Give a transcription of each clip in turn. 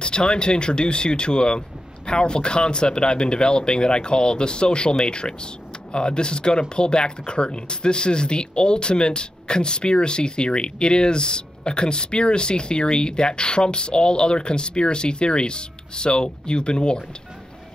It's time to introduce you to a powerful concept that I've been developing that I call the social matrix. Uh, this is going to pull back the curtains. This is the ultimate conspiracy theory. It is a conspiracy theory that trumps all other conspiracy theories. So you've been warned.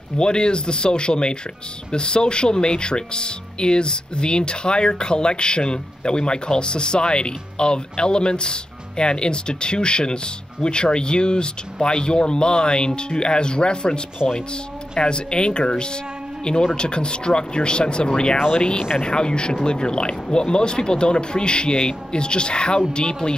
What is the social matrix? The social matrix is the entire collection that we might call society of elements and institutions which are used by your mind to, as reference points, as anchors in order to construct your sense of reality and how you should live your life. What most people don't appreciate is just how deeply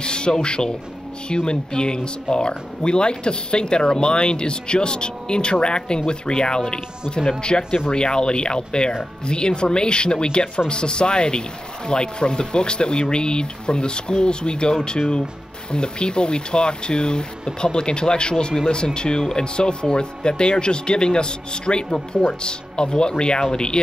social human beings are. We like to think that our mind is just interacting with reality, with an objective reality out there. The information that we get from society, like from the books that we read, from the schools we go to, from the people we talk to, the public intellectuals we listen to, and so forth, that they are just giving us straight reports of what reality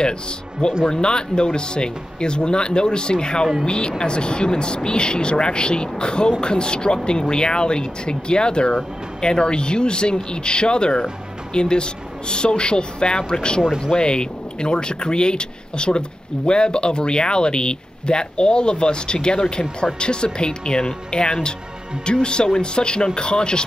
is. What we're not noticing is we're not noticing how we as a human species are actually co constructing reality together and are using each other in this social fabric sort of way in order to create a sort of web of reality that all of us together can participate in and do so in such an unconscious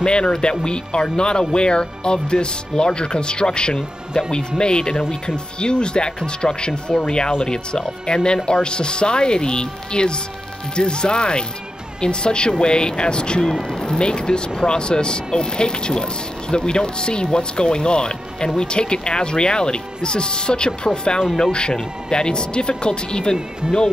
manner that we are not aware of this larger construction that we've made, and then we confuse that construction for reality itself. And then our society is designed in such a way as to make this process opaque to us so that we don't see what's going on and we take it as reality. This is such a profound notion that it's difficult to even know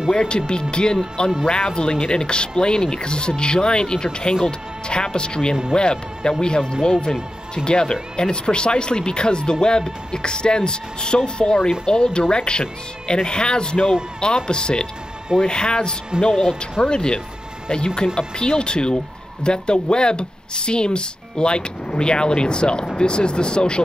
where to begin unraveling it and explaining it because it's a giant intertangled tapestry and web that we have woven together. And it's precisely because the web extends so far in all directions and it has no opposite or it has no alternative that you can appeal to that the web seems like reality itself. This is the social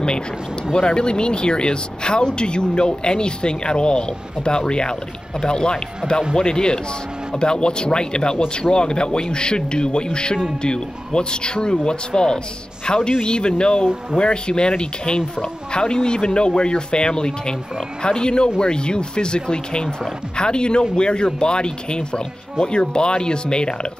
matrix. What I really mean here is how do you know anything at all about reality, about life, about what it is, about what's right, about what's wrong, about what you should do, what you shouldn't do, what's true, what's false? How do you even know where humanity came from? How do you even know where your family came from? How do you know where you physically came from? How do you know where your body came from? What your body is made out of?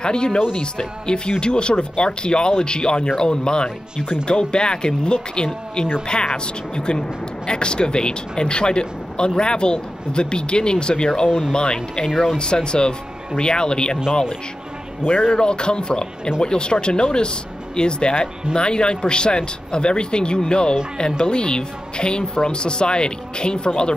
How do you know these things? If you do a sort of archaeology on your own mind, you can go back and look in, in your past, you can excavate and try to unravel the beginnings of your own mind and your own sense of reality and knowledge. Where did it all come from? And what you'll start to notice is that 99% of everything you know and believe came from society, came from other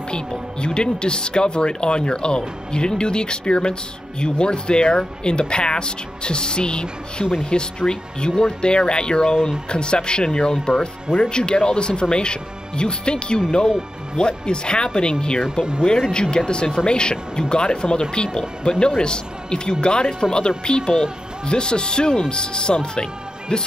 people. You didn't discover it on your own. You didn't do the experiments. You weren't there in the past to see human history. You weren't there at your own conception and your own birth. Where did you get all this information? You think you know what is happening here, but where did you get this information? You got it from other people. But notice, if you got it from other people, this assumes something. This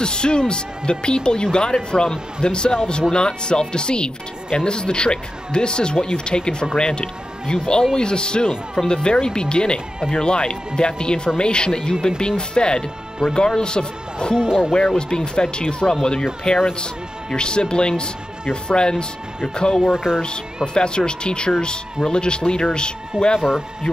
assumes the people you got it from themselves were not self deceived. And this is the trick. This is what you've taken for granted. You've always assumed from the very beginning of your life that the information that you've been being fed, regardless of who or where it was being fed to you from, whether your parents, your siblings, your friends, your coworkers, professors, teachers, religious leaders, whoever you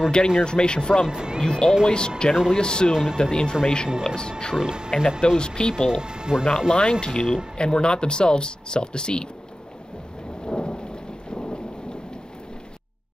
were getting your information from, you've always generally assumed that the information was true and that those people were not lying to you and were not themselves self deceived.